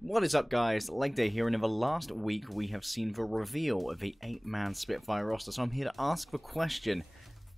What is up guys, Leg Day here and in the last week we have seen the reveal of the 8-man Spitfire roster so I'm here to ask the question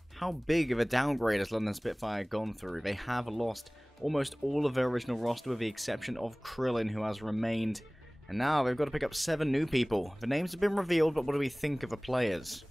How big of a downgrade has London Spitfire gone through? They have lost almost all of their original roster with the exception of Krillin who has remained and now they've got to pick up 7 new people. The names have been revealed but what do we think of the players?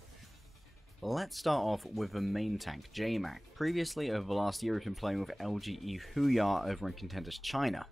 Let's start off with the main tank, JMac. Previously over the last year he's been playing with LGE Huya over in Contenders China.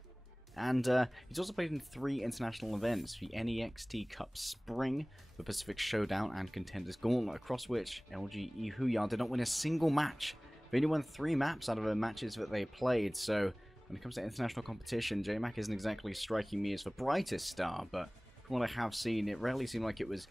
And uh, he's also played in three international events, the NEXT Cup Spring, the Pacific Showdown, and Contenders Gauntlet, across which LG Huya did not win a single match. They only won three maps out of the matches that they played, so when it comes to international competition, JMac isn't exactly striking me as the brightest star, but from what I have seen, it rarely seemed like it was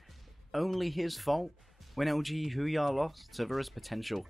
only his fault when LG Huya lost, so there is potential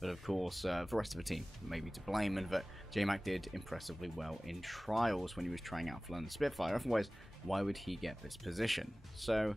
but of course, uh, the rest of the team may be to blame, and that JMac did impressively well in trials when he was trying out for London Spitfire. Otherwise, why would he get this position? So,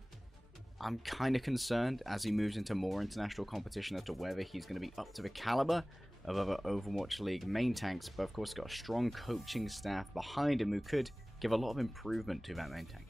I'm kind of concerned as he moves into more international competition as to whether he's going to be up to the caliber of other Overwatch League main tanks, but of course got a strong coaching staff behind him who could give a lot of improvement to that main tank.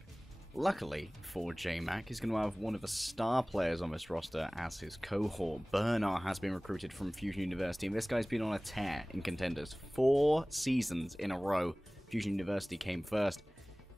Luckily for JMac, he's going to have one of the star players on this roster as his cohort. Bernard has been recruited from Fusion University, and this guy's been on a tear in contenders. Four seasons in a row, Fusion University came first.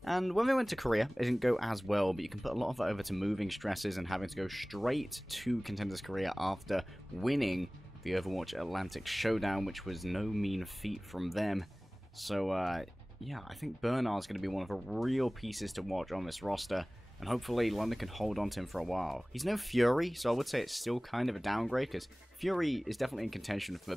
And when they went to Korea, it didn't go as well, but you can put a lot of that over to moving stresses and having to go straight to Contenders Korea after winning the Overwatch Atlantic Showdown, which was no mean feat from them. So, uh, yeah, I think Bernard's going to be one of the real pieces to watch on this roster, and hopefully London can hold on to him for a while. He's no Fury, so I would say it's still kind of a downgrade, because Fury is definitely in contention for the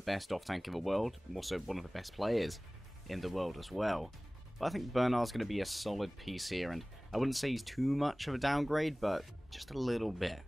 best off-tank in the world, and also one of the best players in the world as well. But I think Bernard's going to be a solid piece here, and I wouldn't say he's too much of a downgrade, but just a little bit.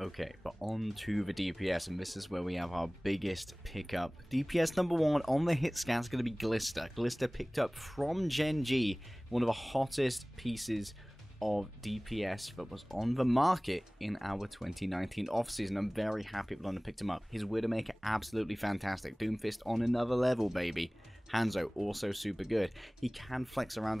Okay, but on to the DPS, and this is where we have our biggest pickup. DPS number one on the hit scan is going to be Glister. Glister picked up from Gen G, one of the hottest pieces of DPS that was on the market in our 2019 offseason. I'm very happy that London picked him up. His Widowmaker, absolutely fantastic. Doomfist on another level, baby. Hanzo, also super good. He can flex around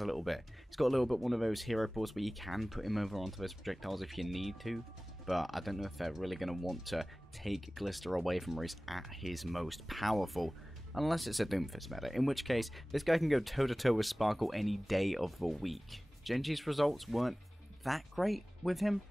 a little bit. He's got a little bit one of those hero pulls where you can put him over onto those projectiles if you need to but I don't know if they're really going to want to take Glister away from where at his most powerful. Unless it's a Doomfist meta, in which case, this guy can go toe-to-toe -to -toe with Sparkle any day of the week. Gen G's results weren't that great with him,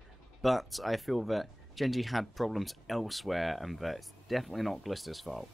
but I feel that Gen G had problems elsewhere, and that it's definitely not Glister's fault.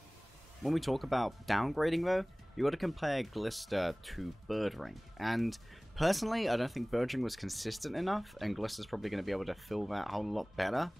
When we talk about downgrading, though, you got to compare Glister to Birdring, and Personally, I don't think Birdring was consistent enough, and Glister's probably going to be able to fill that whole lot better.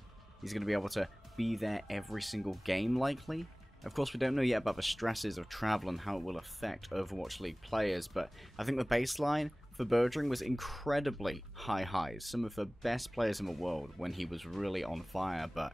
He's going to be able to be there every single game, likely. Of course, we don't know yet about the stresses of travel and how it will affect Overwatch League players, but I think the baseline for Birdring was incredibly high highs. Some of the best players in the world when he was really on fire, but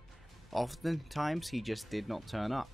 oftentimes he just did not turn up.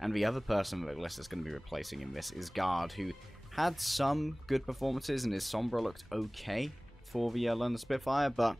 And the other person that Glister's going to be replacing in this is Guard, who had some good performances and his Sombra looked okay for the uh, London Spitfire, but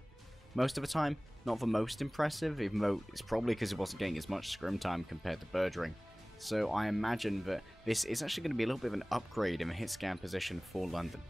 most of the time, not the most impressive, even though it's probably because he wasn't getting as much scrim time compared to Birdring. So I imagine that this is actually going to be a little bit of an upgrade in the hit scan position for London.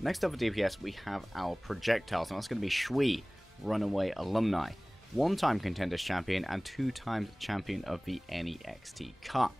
Next up for DPS, we have our projectiles, and that's going to be Shui, Runaway Alumni. One-time Contenders Champion and two times Champion of the NEXT Cup.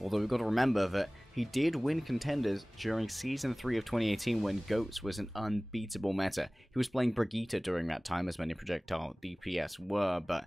Although we've got to remember that he did win contenders during Season 3 of 2018 when Goats was an unbeatable meta. He was playing Brigitte during that time, as many projectile DPS were, but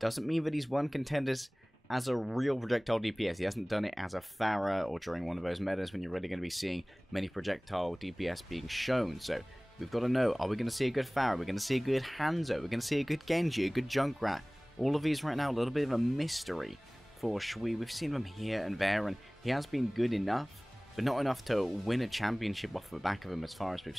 doesn't mean that he's won contenders as a real projectile DPS. He hasn't done it as a Pharah or during one of those metas when you're really going to be seeing many projectile DPS being shown. So we've got to know, are we going to see a good Pharah? We're going to see a good Hanzo? We're going to see a good Genji, a good Junkrat? All of these right now, a little bit of a mystery for Shui. We've seen him here and there, and he has been good enough, but not enough to win a championship off the back of him as far as we've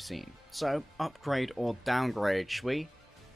seen. So, upgrade or downgrade Shui?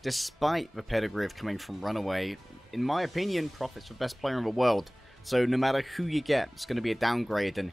Despite the pedigree of coming from Runaway, in my opinion, Profit's the best player in the world. So no matter who you get, it's going to be a downgrade, and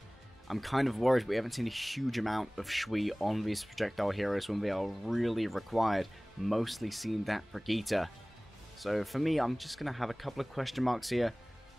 I'm kind of worried we haven't seen a huge amount of Shui on these projectile heroes when they are really required, mostly seen that Brigitte. So for me, I'm just going to have a couple of question marks here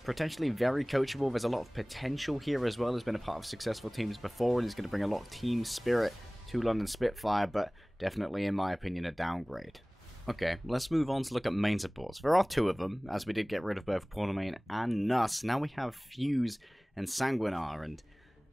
potentially very coachable. There's a lot of potential here as well. Has been a part of successful teams before and is going to bring a lot of team spirit to London Spitfire, but definitely, in my opinion, a downgrade. Okay, let's move on to look at main supports. There are two of them, as we did get rid of both Quatermain and Nuss. Now we have Fuse and Sanguinar, and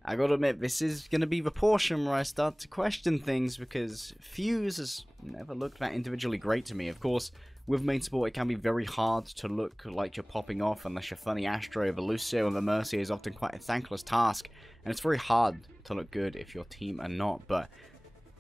I gotta admit, this is gonna be the portion where I start to question things, because Fuse has never looked that individually great to me. Of course, with main support, it can be very hard to look like you're popping off unless you're funny Astro. The Lucio and the Mercy is often quite a thankless task, and it's very hard to look good if your team are not, but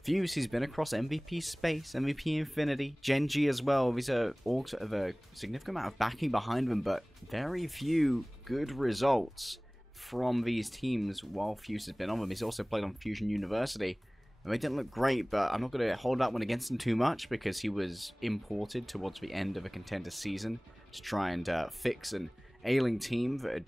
Fuse, he's been across MVP Space, MVP Infinity, Gen G as well. These are all sort of a significant amount of backing behind them, but very few good results from these teams while Fuse has been on them. He's also played on Fusion University, and they didn't look great, but I'm not going to hold that one against him too much because he was imported towards the end of a contender season to try and uh, fix an ailing team that had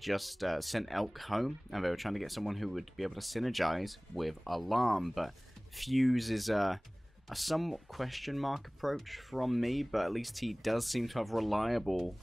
just uh, sent Elk home, and they were trying to get someone who would be able to synergize with Alarm, but Fuse is a, a somewhat question mark approach from me, but at least he does seem to have reliable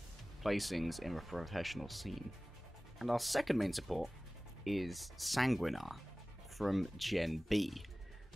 placings in the professional scene. And our second main support is Sanguinar from Gen B,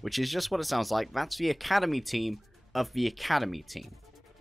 which is just what it sounds like. That's the Academy team of the Academy team.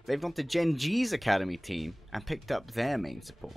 They've gone to Gen G's Academy team and picked up their main support,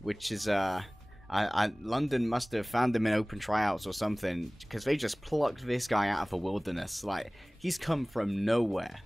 which is uh, I, I, London must have found them in open tryouts or something because they just plucked this guy out of the wilderness. Like, he's come from nowhere.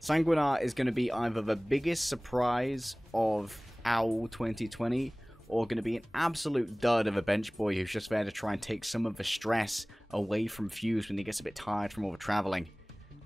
Sanguinar is going to be either the biggest surprise of OWL 2020 or going to be an absolute dud of a bench boy who's just there to try and take some of the stress away from Fuse when he gets a bit tired from all the traveling.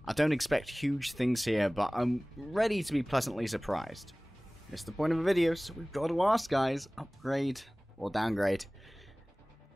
I don't expect huge things here, but I'm ready to be pleasantly surprised. It's the point of the video, so we've got to ask, guys. Upgrade or downgrade.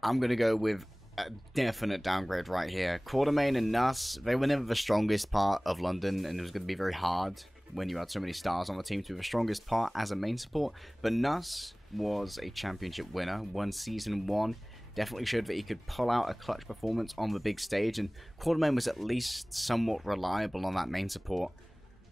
I'm going to go with a definite downgrade right here. Quatermain and Nuss, they were never the strongest part of London, and it was going to be very hard when you had so many stars on the team to be the strongest part as a main support. But Nuss was a championship winner, won season one, definitely showed that he could pull out a clutch performance on the big stage, and Quatermain was at least somewhat reliable on that main support.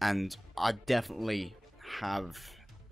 And I definitely have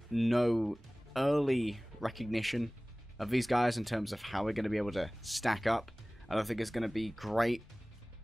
no early recognition of these guys in terms of how we're going to be able to stack up. I don't think it's going to be great.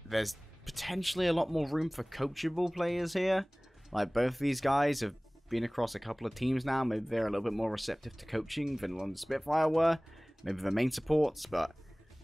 There's potentially a lot more room for coachable players here. Like, both of these guys have been across a couple of teams now. Maybe they're a little bit more receptive to coaching than London Spitfire were. Maybe the main supports, but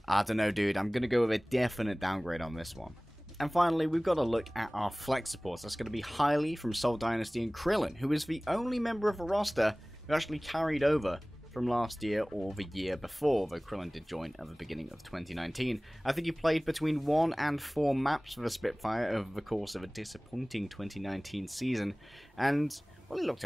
I don't know, dude. I'm going to go with a definite downgrade on this one. And finally, we've got to look at our flex supports. That's going to be Highly from Seoul Dynasty and Krillin, who is the only member of the roster who actually carried over from last year or the year before, though Krillin did join at the beginning of 2019. I think he played between one and four maps for the Spitfire over the course of a disappointing 2019 season, and well, he looked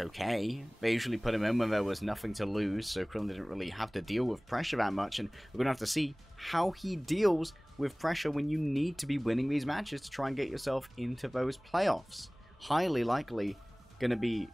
okay. They usually put him in when there was nothing to lose, so Krillin didn't really have to deal with pressure that much, and we're going to have to see how he deals with pressure when you need to be winning these matches to try and get yourself into those playoffs. Highly likely going to be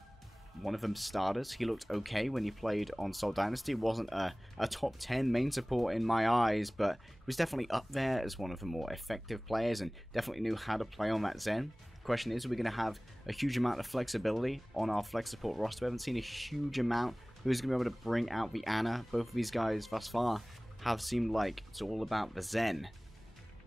one of them starters. He looked okay when he played on Seoul Dynasty. Wasn't a, a top 10 main support in my eyes, but he was definitely up there as one of the more effective players and definitely knew how to play on that Zen. Question is, are we going to have a huge amount of flexibility on our flex support roster? We haven't seen a huge amount. Who's going to be able to bring out the Ana? Both of these guys thus far have seemed like it's all about the Zen.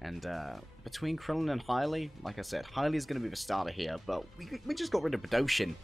And uh, between Krillin and Highly, like I said, Highly is going to be the starter here, but we, we just got rid of Bdosin.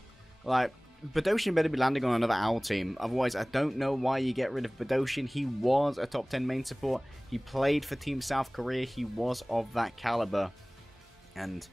Like, Bdosin better be landing on another OWL team. Otherwise, I don't know why you get rid of Bdosin. He was a top 10 main support. He played for Team South Korea. He was of that caliber. And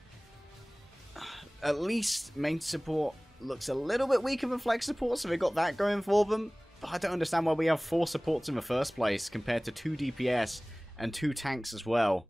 at least main support looks a little bit weaker than flex support, so they got that going for them. But I don't understand why we have four supports in the first place compared to two DPS and two tanks as well.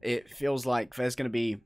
It feels like there's going to be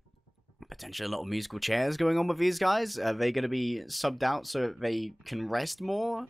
potentially a lot of musical chairs going on with these guys. Are they going to be subbed out so they can rest more?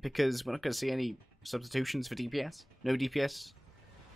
Because we're not going to see any substitutions for DPS. No DPS.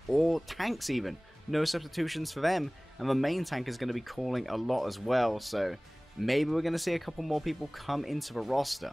Or tanks even. No substitutions for them. And the main tank is going to be calling a lot as well. So maybe we're going to see a couple more people come into the roster.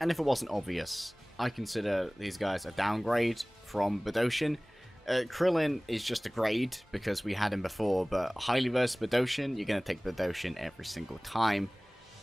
And if it wasn't obvious, I consider these guys a downgrade from Bdosin. Uh, Krillin is just a grade because we had him before, but highly versus Bdosin, you're going to take Bdosin every single time,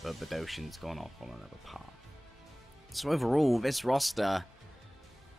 but Bdosin's gone off on another path. So overall, this roster,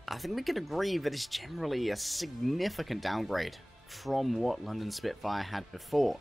I think we can agree that it's generally a significant downgrade from what London Spitfire had before.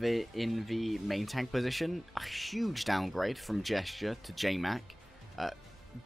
the in the main tank position, a huge downgrade from Gesture to JMac. Uh,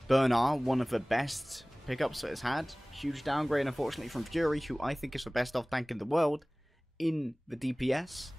Bernard, one of the best pickups that it's had. Huge downgrade, unfortunately, from Fury, who I think is the best off tank in the world in the DPS.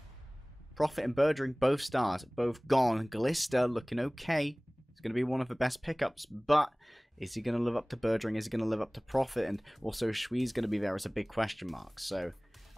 Profit and Birdring, both stars, both gone. Glister looking okay. It's going to be one of the best pickups, but is he going to live up to Birdring? Is he going to live up to Profit? And also, Shui's going to be there as a big question mark. So,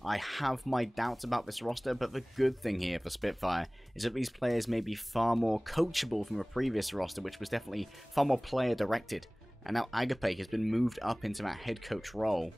I have my doubts about this roster, but the good thing here for Spitfire is that these players may be far more coachable from a previous roster, which was definitely far more player-directed. And now Agape has been moved up into that head coach role.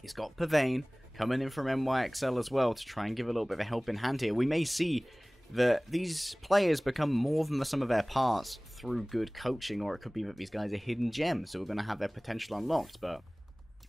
He's got Pavane coming in from NYXL as well to try and give a little bit of a helping hand here. We may see that these players become more than the sum of their parts through good coaching, or it could be that these guys are hidden gems, so we're going to have their potential unlocked. But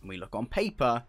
when we look on paper,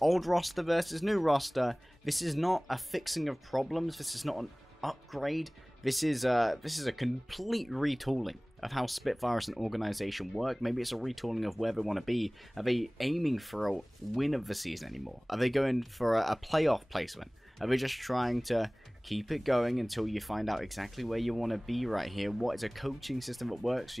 old roster versus new roster. This is not a fixing of problems. This is not an upgrade. This is a, this is a complete retooling of how Spitfire as an organization work. Maybe it's a retooling of where they want to be. Are they aiming for a win of the season anymore? Are they going for a, a playoff placement? Are they just trying to keep it going until you find out exactly where you want to be right here? What is a coaching system that works for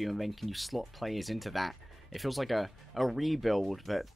you? And then can you slot players into that? It feels like a, a rebuild that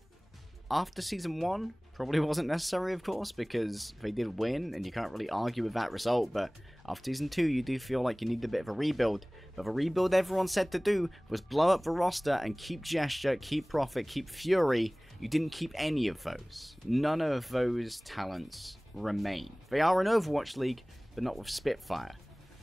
after season one probably wasn't necessary, of course, because they did win, and you can't really argue with that result, but after season two, you do feel like you need a bit of a rebuild. But the rebuild everyone said to do was blow up the roster and keep Gesture, keep Profit, keep Fury. You didn't keep any of those. None of those talents remain. They are in Overwatch League, but not with Spitfire.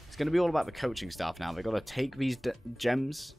It's going to be all about the coaching staff now. They've got to take these gems,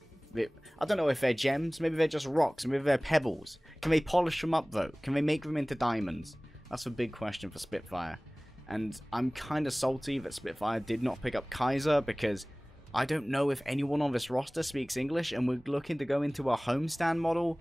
I don't know if they're gems, maybe they're just rocks, maybe they're pebbles. Can they polish them up though? Can they make them into diamonds? That's a big question for Spitfire. And I'm kind of salty that Spitfire did not pick up Kaiser because I don't know if anyone on this roster speaks English and we're looking to go into a homestand model.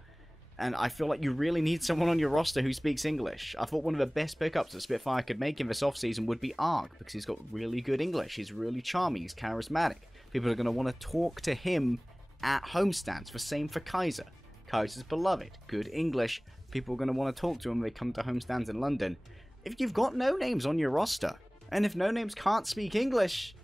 And I feel like you really need someone on your roster who speaks English. I thought one of the best pickups that Spitfire could make in this offseason would be Ark because he's got really good English. He's really charming. He's charismatic. People are going to want to talk to him at home stands. The same for Kaiser. Kaiser's beloved, good English. People are going to want to talk to him when they come to home stands in London. If you've got no names on your roster, and if no names can't speak English,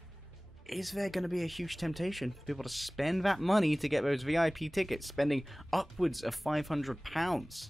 is there going to be a huge temptation for people to spend that money to get those VIP tickets, spending upwards of £500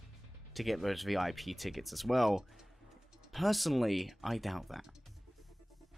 to get those VIP tickets as well? Personally, I doubt that.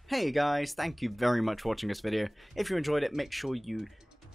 Hey guys, thank you very much for watching this video. If you enjoyed it, make sure you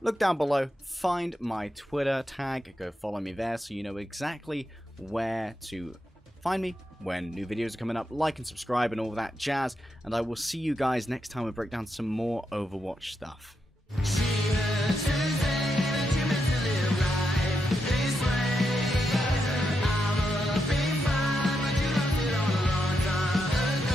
look down below, find my Twitter tag, go follow me there so you know exactly where to find me when new videos are coming up, like and subscribe and all that jazz, and I will see you guys next time we break down some more Overwatch stuff.